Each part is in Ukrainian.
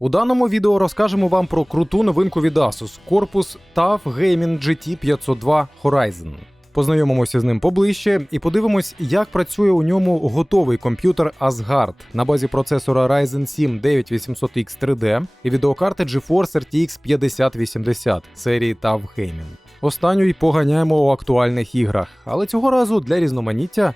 У даному відео розкажемо вам про круту новинку від Asus корпус TAF Gaming GT 502 Horizon. Познайомимося з ним поближче і подивимось, як працює у ньому готовий комп'ютер Asgard на базі процесора Ryzen 7 9800X 3D і відеокарти GeForce RTX 5080 серії TAF Gaming. Останню й поганяємо у актуальних іграх, але цього разу для різноманіття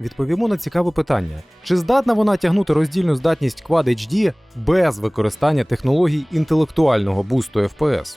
відповімо на цікаве питання: чи здатна вона тягнути роздільну здатність Quad HD без використання технологій інтелектуального бусту FPS?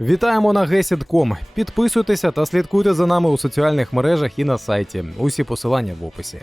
Вітаємо на GESID.com. Підписуйтеся та слідкуйте за нами у соціальних мережах і на сайті. Усі посилання в описі.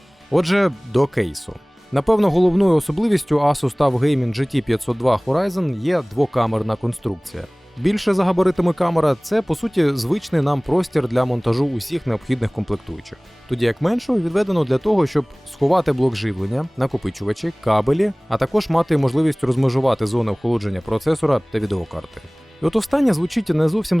Отже, до кейсу. Напевно, головною особливістю Asus TUF Gaming GT 502 Horizon є двокамерна конструкція. Більше за габаритами камера це по суті звичний нам простір для монтажу усіх необхідних комплектуючих. Тоді як меншу відведено для того, щоб сховати блок живлення, накопичувачі, кабелі, а також мати можливість розмежувати зони охолодження процесора та відеокарти. І от останнє звучить не зовсім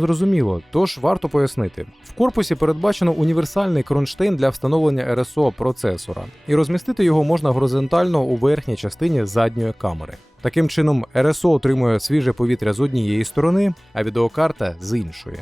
зрозуміло, тож варто пояснити. В корпусі передбачено універсальний кронштейн для встановлення РСО процесора, і розмістити його можна горизонтально у верхній частині задньої камери. Таким чином, РСО отримує свіже повітря з однієї сторони, а відеокарта з іншої.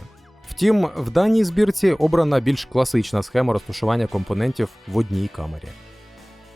Втім, в даній збірці обрана більш класична схема розташування компонентів в одній камері.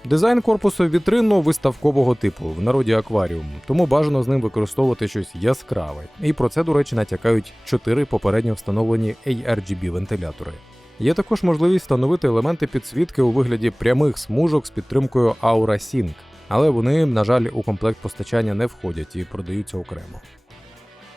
Дизайн корпусу вітринно-виставкового типу, в народі акваріум, тому бажано з ним використовувати щось яскраве. І про це, до речі, натякають чотири попередньо встановлені ARGB вентилятори. Є також можливість встановити елементи підсвітки у вигляді прямих смужок з підтримкою Aura Sync, але вони, на жаль, у комплект постачання не входять і продаються окремо.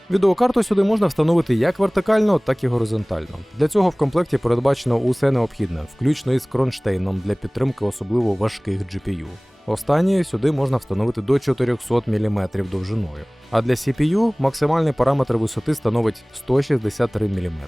Відеокарту сюди можна встановити як вертикально, так і горизонтально. Для цього в комплекті передбачено усе необхідне, включно із кронштейном для підтримки особливо важких GPU. Останнє сюди можна встановити до 400 мм довжиною, а для CPU максимальний параметр висоти становить 163 мм.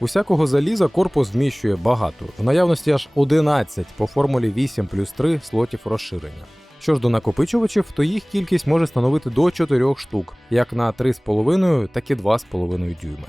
Усякого заліза корпус вміщує багато, в наявності аж 11 по формулі 8 плюс 3 слотів розширення. Що ж до накопичувачів, то їх кількість може становити до 4 штук, як на 3,5, так і 2,5 дюйми.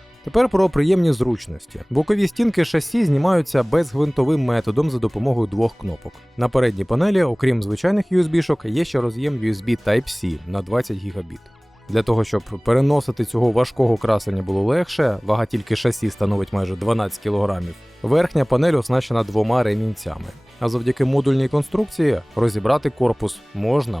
Тепер про приємні зручності. Бокові стінки шасі знімаються безгвинтовим методом за допомогою двох кнопок. На передній панелі, окрім звичайних USB-шок, є ще роз'єм USB Type-C на 20 Гбіт. Для того, щоб переносити цього важкого красення було легше, вага тільки шасі становить майже 12 кг. Верхня панель оснащена двома ремінцями, а завдяки модульній конструкції розібрати корпус можна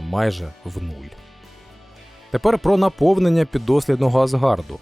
майже в нуль. Тепер про наповнення піддослідного Асгарду.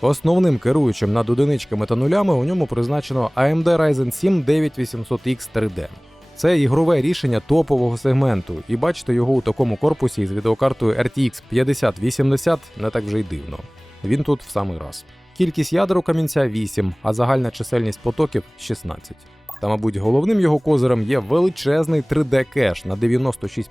Основним керуючим над одиничками та нулями у ньому призначено AMD Ryzen 7 9800X 3D. Це ігрове рішення топового сегменту, і бачити його у такому корпусі із відеокартою RTX 5080 не так вже й дивно. Він тут в самий раз. Кількість ядер у камінця 8, а загальна чисельність потоків 16. Та, мабуть, головним його козирем є величезний 3D кеш на 96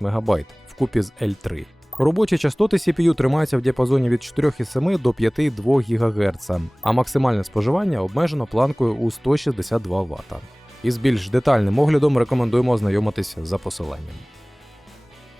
МБ вкупі з L3. Робочі частоти CPU тримаються в діапазоні від 4,7 до 5,2 ГГц, а максимальне споживання обмежено планкою у 162 Вт. Із більш детальним оглядом рекомендуємо ознайомитись за посиланням.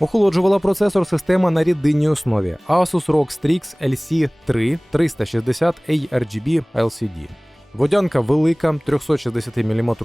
Охолоджувала процесор система на рідинній основі Asus ROG Strix LC3 360 ARGB LCD. Водянка велика, 360 мм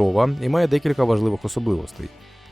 і має декілька важливих особливостей.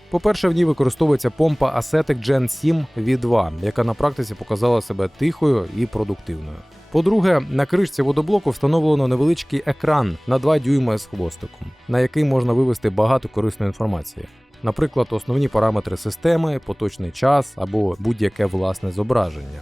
По-перше, в ній використовується помпа Acetic Gen 7 V2, яка на практиці показала себе тихою і продуктивною. По-друге, на кришці водоблоку встановлено невеличкий екран на 2 дюйма з хвостиком, на який можна вивести багато корисної інформації. Наприклад, основні параметри системи, поточний час або будь-яке власне зображення.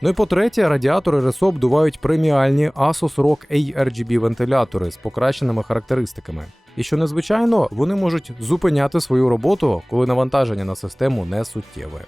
Ну і по-третє, радіатори РСО обдувають преміальні Asus ROG ARGB вентилятори з покращеними характеристиками. І що незвичайно, вони можуть зупиняти свою роботу, коли навантаження на систему не суттєве.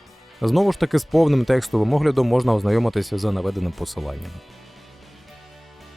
Знову ж таки, з повним текстовим оглядом можна ознайомитися за наведеним посиланням.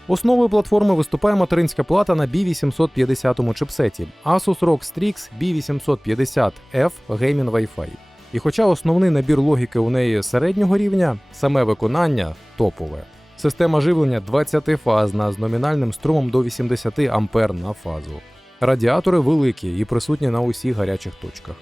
Основою платформи виступає материнська плата на B850 чипсеті Asus ROG Strix B850F Gaming Wi-Fi. І хоча основний набір логіки у неї середнього рівня, саме виконання топове. Система живлення 20-фазна з номінальним струмом до 80 А на фазу. Радіатори великі і присутні на усіх гарячих точках.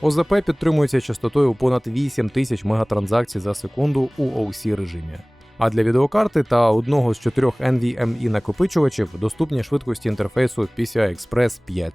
ОЗП підтримується частотою понад 8000 мегатранзакцій за секунду у OC режимі. А для відеокарти та одного з чотирьох NVMe накопичувачів доступні швидкості інтерфейсу PCI Express 5.0.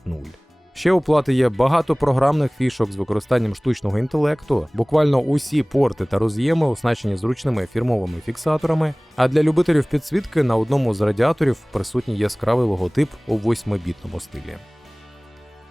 Ще у плати є багато програмних фішок з використанням штучного інтелекту. Буквально усі порти та роз'єми оснащені зручними фірмовими фіксаторами. А для любителів підсвітки на одному з радіаторів присутній яскравий логотип у 8-бітному стилі.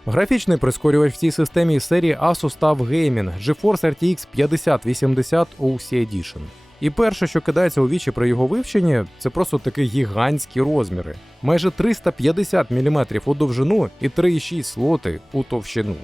Графічний прискорювач в цій системі серії Asus TUF Gaming GeForce RTX 5080 OC Edition. І перше, що кидається у вічі при його вивченні, це просто такі гігантські розміри. Майже 350 мм у довжину і 3,6 слоти у товщину.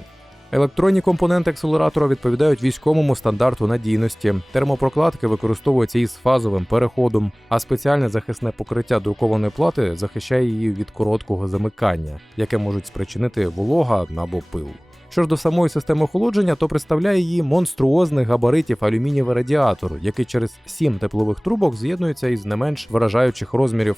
Електронні компоненти акселератора відповідають військовому стандарту надійності. Термопрокладки використовуються із фазовим переходом, а спеціальне захисне покриття друкованої плати захищає її від короткого замикання, яке можуть спричинити волога або пил. Що ж до самої системи охолодження, то представляє її монструозних габаритів алюмінієвий радіатор, який через сім теплових трубок з'єднується із не менш вражаючих розмірів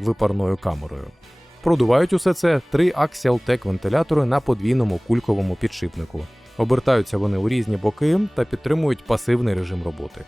випарною камерою. Продувають усе це три Tech вентилятори на подвійному кульковому підшипнику. Обертаються вони у різні боки та підтримують пасивний режим роботи.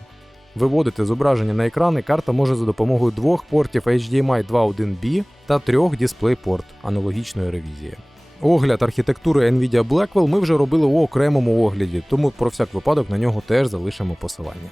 Виводити зображення на екрани карта може за допомогою двох портів HDMI 2.1B та трьох DisplayPort аналогічної ревізії. Огляд архітектури Nvidia Blackwell ми вже робили у окремому огляді, тому про всяк випадок на нього теж залишимо посилання.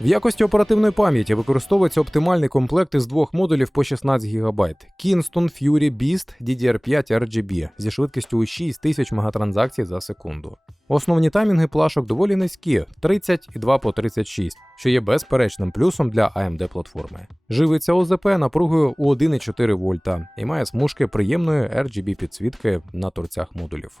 В якості оперативної пам'яті використовується оптимальний комплект із двох модулів по 16 ГБ Kingston Fury Beast DDR5 RGB зі швидкістю у 6000 мегатранзакцій за секунду. Основні таймінги плашок доволі низькі 30 і 2 по 36, що є безперечним плюсом для AMD платформи. Живиться ОЗП напругою у 1,4 вольта і має смужки приємної RGB підсвітки на торцях модулів.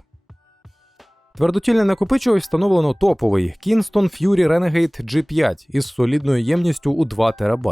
Твердотільний накопичувач встановлено топовий Kingston Fury Renegade G5 із солідною ємністю у 2 ТБ.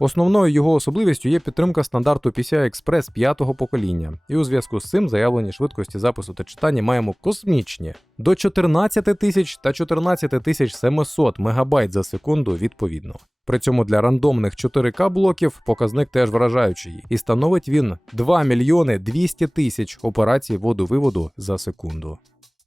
Основною його особливістю є підтримка стандарту PCI Express 5-го покоління, і у зв'язку з цим заявлені швидкості запису та читання маємо космічні до 14 тисяч та 14 700 МБ за секунду відповідно. При цьому для рандомних 4К блоків показник теж вражаючий, і становить він 2 мільйони 200 тисяч операцій вводу-виводу за секунду.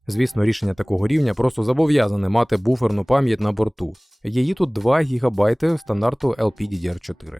Звісно, рішення такого рівня просто зобов'язане мати буферну пам'ять на борту. Її тут 2 ГБ стандарту LPDDR4.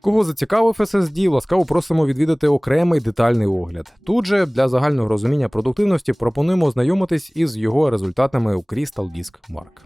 Кого зацікавив SSD, ласкаво просимо відвідати окремий детальний огляд. Тут же для загального розуміння продуктивності пропонуємо ознайомитись із його результатами у Crystal Disk Mark.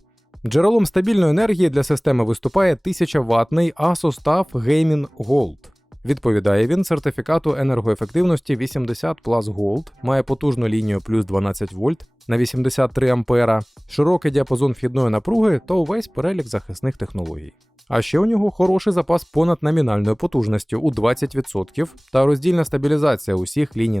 Джерелом стабільної енергії для системи виступає 1000 ватний Asus TUF Gaming Gold. Відповідає він сертифікату енергоефективності 80 Plus Gold, має потужну лінію плюс 12 вольт на 83 ампера, широкий діапазон вхідної напруги та увесь перелік захисних технологій. А ще у нього хороший запас понад номінальною потужністю у 20% та роздільна стабілізація усіх ліній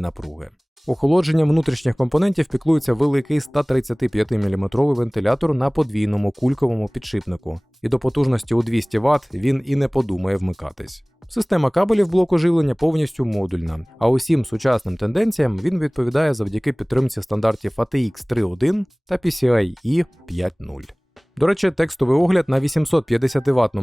напруги. Охолодженням внутрішніх компонентів піклується великий 135 мм вентилятор на подвійному кульковому підшипнику, і до потужності у 200 Вт він і не подумає вмикатись. Система кабелів блоку живлення повністю модульна, а усім сучасним тенденціям він відповідає завдяки підтримці стандартів ATX 3.1 та PCIe 5.0. До речі, текстовий огляд на 850 ватну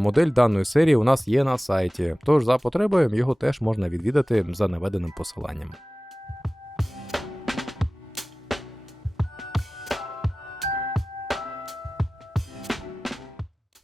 модель даної серії у нас є на сайті, тож за потребою його теж можна відвідати за наведеним посиланням.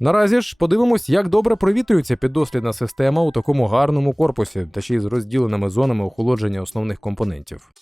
Наразі ж подивимось, як добре провітрюється піддослідна система у такому гарному корпусі, та ще й з розділеними зонами охолодження основних компонентів.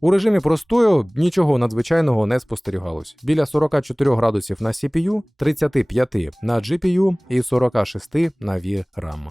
У режимі простою нічого надзвичайного не спостерігалось. Біля 44 градусів на CPU, 35 на GPU і 46 на VRAM.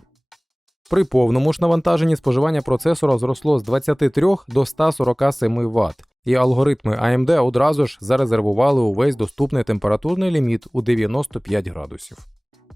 При повному ж навантаженні споживання процесора зросло з 23 до 147 Вт, і алгоритми AMD одразу ж зарезервували увесь доступний температурний ліміт у 95 градусів.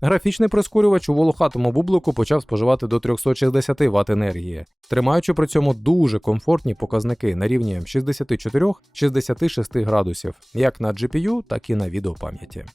Графічний прискорювач у волохатому бублику почав споживати до 360 Вт енергії, тримаючи при цьому дуже комфортні показники на рівні 64-66 градусів, як на GPU, так і на відеопам'яті.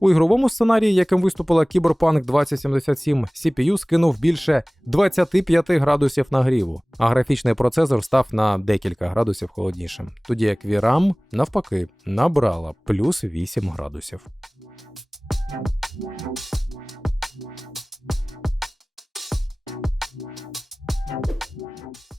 У ігровому сценарії, яким виступила Cyberpunk 2077, CPU скинув більше 25 градусів нагріву, а графічний процесор став на декілька градусів холоднішим, тоді як VRAM, навпаки, набрала плюс 8 градусів.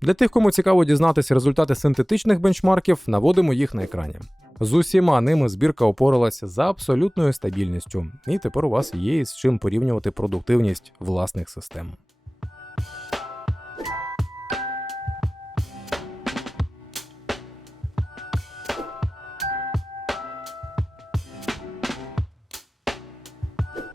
Для тих, кому цікаво дізнатися результати синтетичних бенчмарків, наводимо їх на екрані. З усіма ними збірка опоралася за абсолютною стабільністю, і тепер у вас є з чим порівнювати продуктивність власних систем.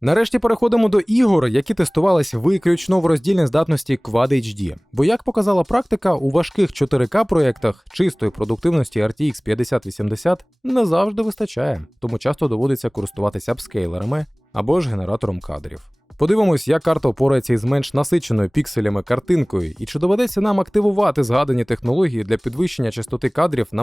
Нарешті переходимо до ігор, які тестувались виключно в роздільній здатності Quad HD. Бо як показала практика, у важких 4К проєктах чистої продуктивності RTX 5080 не завжди вистачає, тому часто доводиться користуватися апскейлерами або ж генератором кадрів. Подивимось, як карта опорається із менш насиченою пікселями картинкою, і чи доведеться нам активувати згадані технології для підвищення частоти кадрів на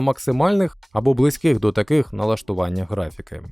максимальних або близьких до таких налаштуваннях графіки.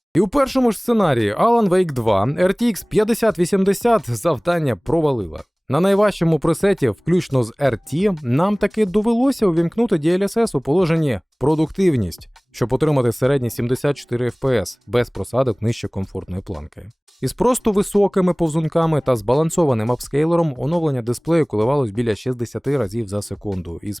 І у першому ж сценарії Alan Wake 2 RTX 5080 завдання провалила. На найважчому пресеті, включно з RT, нам таки довелося увімкнути DLSS у положенні продуктивність, щоб отримати середні 74 FPS без просадок нижче комфортної планки. Із просто високими повзунками та збалансованим апскейлером оновлення дисплею коливалось біля 60 разів за секунду із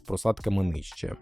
просадками нижче.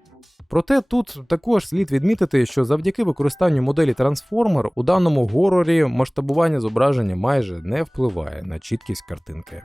Проте тут також слід відмітити, що завдяки використанню моделі Transformer у даному горорі масштабування зображення майже не впливає на чіткість картинки.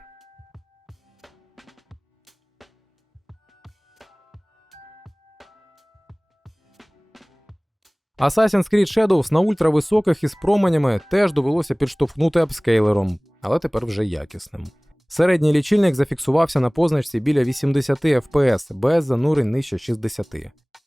Assassin's Creed Shadows на ультрависоких із променями теж довелося підштовхнути апскейлером, але тепер вже якісним. Середній лічильник зафіксувався на позначці біля 80 FPS без занурень нижче 60.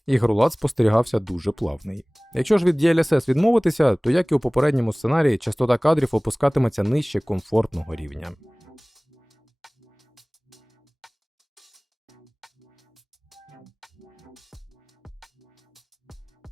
Ігролад спостерігався дуже плавний. Якщо ж від DLSS відмовитися, то як і у попередньому сценарії, частота кадрів опускатиметься нижче комфортного рівня.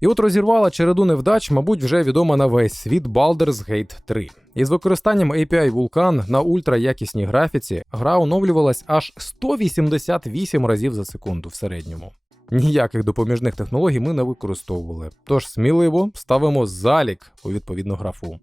І от розірвала череду невдач, мабуть, вже відома на весь світ Baldur's Gate 3. Із використанням API Vulkan на ультраякісній графіці гра оновлювалась аж 188 разів за секунду в середньому. Ніяких допоміжних технологій ми не використовували, тож сміливо ставимо залік у відповідну графу.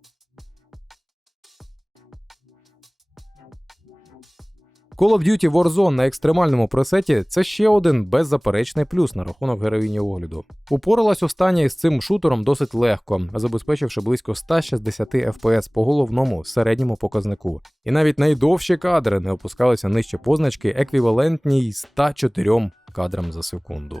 Call of Duty Warzone на екстремальному пресеті це ще один беззаперечний плюс на рахунок героїні огляду. Упоралась остання із цим шутером досить легко, забезпечивши близько 160 FPS по головному середньому показнику. І навіть найдовші кадри не опускалися нижче позначки, еквівалентній 104 кадрам за секунду.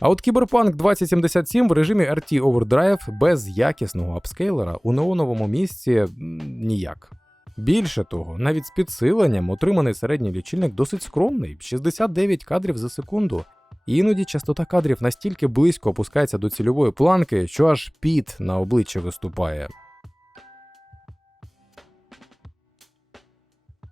А от Cyberpunk 2077 в режимі RT Overdrive без якісного апскейлера у неоновому місці ніяк. Більше того, навіть з підсиленням отриманий середній лічильник досить скромний 69 кадрів за секунду. іноді частота кадрів настільки близько опускається до цільової планки, що аж піт на обличчі виступає.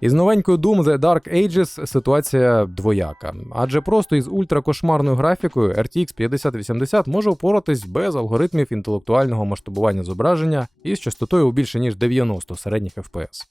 Із новенькою Doom The Dark Ages ситуація двояка, адже просто із ультракошмарною графікою RTX 5080 може впоратись без алгоритмів інтелектуального масштабування зображення із частотою у більше ніж 90 середніх FPS.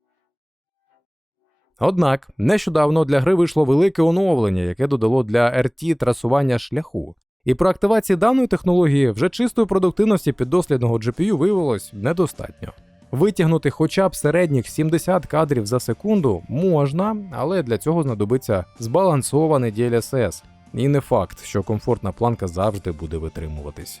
Однак нещодавно для гри вийшло велике оновлення, яке додало для RT трасування шляху. І про активації даної технології вже чистої продуктивності піддослідного GPU виявилось недостатньо. Витягнути хоча б середніх 70 кадрів за секунду можна, але для цього знадобиться збалансований DLSS. І не факт, що комфортна планка завжди буде витримуватись.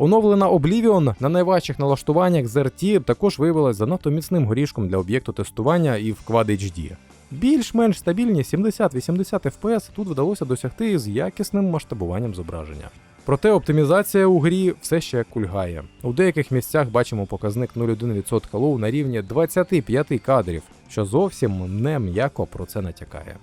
Оновлена Oblivion на найважчих налаштуваннях з RT також виявилась занадто міцним горішком для об'єкту тестування і в Quad HD. Більш-менш стабільні 70-80 FPS тут вдалося досягти з якісним масштабуванням зображення. Проте оптимізація у грі все ще кульгає. У деяких місцях бачимо показник 0,1% лоу на рівні 25 кадрів, що зовсім не м'яко про це натякає.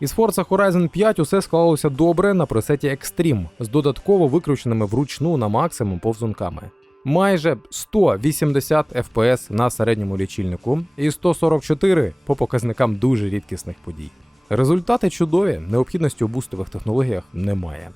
Із Forza Horizon 5 усе склалося добре на пресеті Extreme з додатково викрученими вручну на максимум повзунками. Майже 180 FPS на середньому лічильнику і 144 по показникам дуже рідкісних подій. Результати чудові, необхідності у бустових технологіях немає.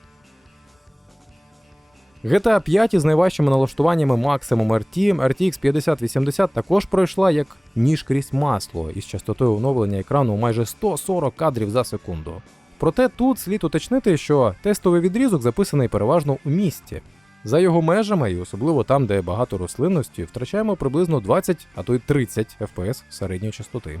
GTA 5 із найважчими налаштуваннями Maximum RT, RTX 5080 також пройшла як ніж крізь масло із частотою оновлення екрану майже 140 кадрів за секунду. Проте тут слід уточнити, що тестовий відрізок записаний переважно у місті. За його межами, і особливо там, де багато рослинності, втрачаємо приблизно 20, а то й 30 FPS середньої частоти.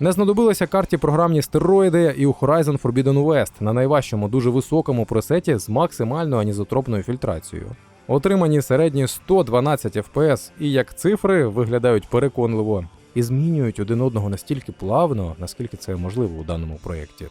Не знадобилися карті програмні стероїди і у Horizon Forbidden West на найважчому дуже високому пресеті з максимальною анізотропною фільтрацією. Отримані середні 112 FPS і як цифри виглядають переконливо і змінюють один одного настільки плавно, наскільки це можливо у даному проєкті.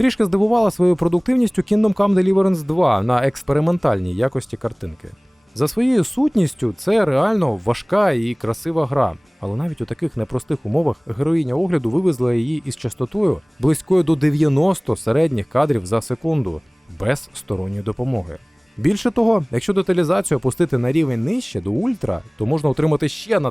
Трішки здивувала своєю продуктивністю Kingdom Come Deliverance 2 на експериментальній якості картинки. За своєю сутністю це реально важка і красива гра, але навіть у таких непростих умовах героїня огляду вивезла її із частотою близькою до 90 середніх кадрів за секунду, без сторонньої допомоги. Більше того, якщо деталізацію опустити на рівень нижче до ультра, то можна отримати ще на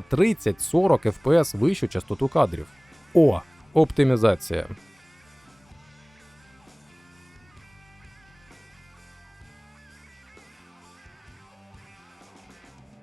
30-40 FPS вищу частоту кадрів. О, оптимізація.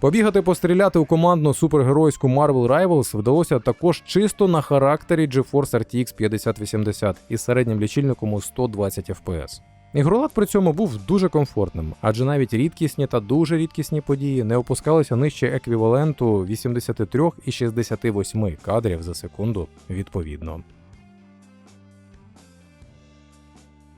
Побігати постріляти у командну супергеройську Marvel Rivals вдалося також чисто на характері GeForce RTX 5080 із середнім лічильником у 120 FPS. Ігролад при цьому був дуже комфортним, адже навіть рідкісні та дуже рідкісні події не опускалися нижче еквіваленту 83 і 68 кадрів за секунду відповідно.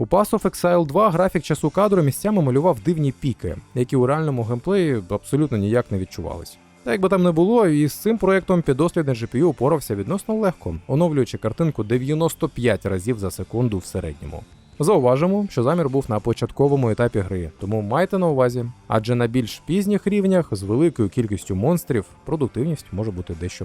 У Pass of Exile 2 графік часу кадру місцями малював дивні піки, які у реальному геймплеї абсолютно ніяк не відчувались. Та як би там не було, і з цим проєктом підослідний GPU упорався відносно легко, оновлюючи картинку 95 разів за секунду в середньому. Зауважимо, що замір був на початковому етапі гри, тому майте на увазі, адже на більш пізніх рівнях з великою кількістю монстрів продуктивність може бути дещо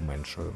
меншою.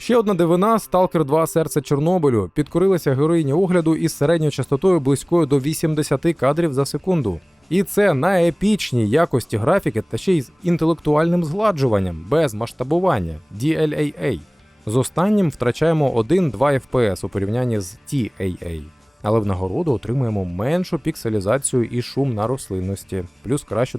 Ще одна дивина Stalker 2 Серце Чорнобилю підкорилася героїні огляду із середньою частотою близькою до 80 кадрів за секунду. І це на епічній якості графіки та ще й з інтелектуальним згладжуванням без масштабування DLAA. З останнім втрачаємо 1-2 FPS у порівнянні з TAA. Але в нагороду отримуємо меншу пікселізацію і шум на рослинності, плюс кращу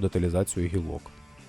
деталізацію гілок.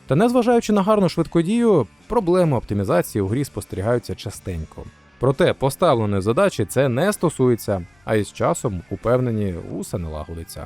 Та незважаючи на гарну швидкодію, проблеми оптимізації у грі спостерігаються частенько. Проте поставленої задачі це не стосується, а із часом упевнені усе налагодиться.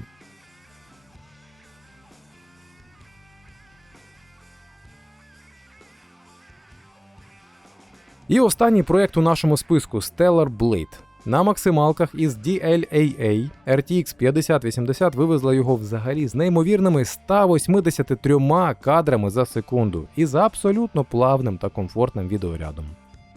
І останній проєкт у нашому списку Stellar Blade. На максималках із DLAA RTX 5080 вивезла його взагалі з неймовірними 183 кадрами за секунду і з абсолютно плавним та комфортним відеорядом.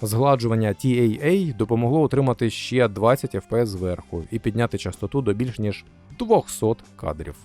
Згладжування TAA допомогло отримати ще 20 FPS зверху і підняти частоту до більш ніж 200 кадрів.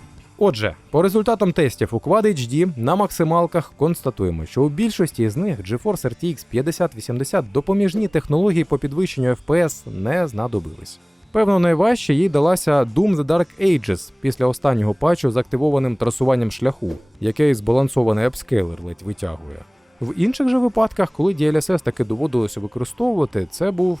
Отже, по результатам тестів у Quad HD на максималках констатуємо, що у більшості з них GeForce RTX 5080 допоміжні технології по підвищенню FPS не знадобились. Певно, найважче їй далася Doom The Dark Ages після останнього патчу з активованим трасуванням шляху, який збалансований апскейлер ледь витягує. В інших же випадках, коли DLSS таки доводилося використовувати, це був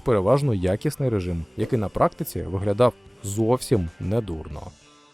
переважно якісний режим, який на практиці виглядав зовсім недурно.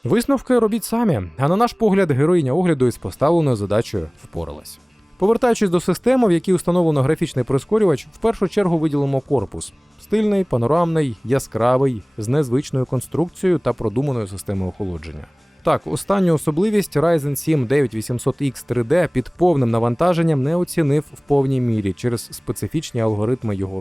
Висновки робіть самі, а на наш погляд, героїня огляду із поставленою задачею впоралась. Повертаючись до системи, в якій установлено графічний прискорювач, в першу чергу виділимо корпус. Стильний, панорамний, яскравий, з незвичною конструкцією та продуманою системою охолодження. Так, останню особливість Ryzen 7 9800X 3D під повним навантаженням не оцінив в повній мірі через специфічні алгоритми його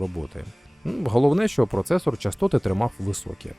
роботи. Головне, що процесор частоти тримав високі.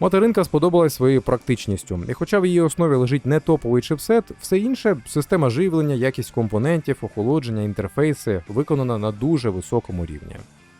Материнка сподобалась своєю практичністю, і хоча в її основі лежить не топовий чипсет, все інше система живлення, якість компонентів, охолодження, інтерфейси виконана на дуже високому рівні.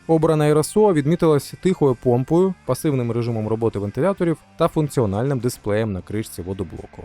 Обрана RSO відмітилась тихою помпою, пасивним режимом роботи вентиляторів та функціональним дисплеєм на кришці водоблоку.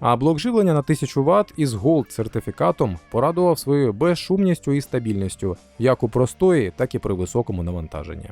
А блок живлення на 1000 Вт із Gold сертифікатом порадував своєю безшумністю і стабільністю як у простої, так і при високому навантаженні.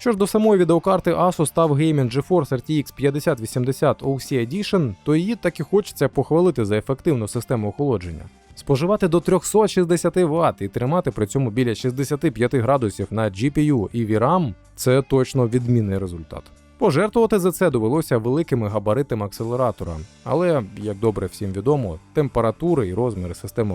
Що ж до самої відеокарти Asus TUF Gaming GeForce RTX 5080 OC Edition, то її так і хочеться похвалити за ефективну систему охолодження. Споживати до 360 Вт і тримати при цьому біля 65 градусів на GPU і VRAM – це точно відмінний результат. Пожертвувати за це довелося великими габаритами акселератора, але, як добре всім відомо, температури і розміри системи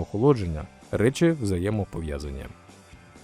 охолодження речі взаємопов'язані.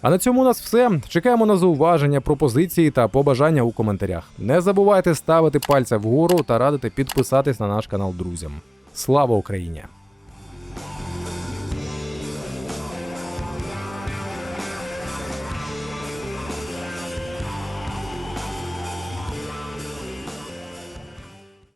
А на цьому у нас все. Чекаємо на зауваження, пропозиції та побажання у коментарях. Не забувайте ставити пальця вгору та радити підписатись на наш канал друзям. Слава Україні!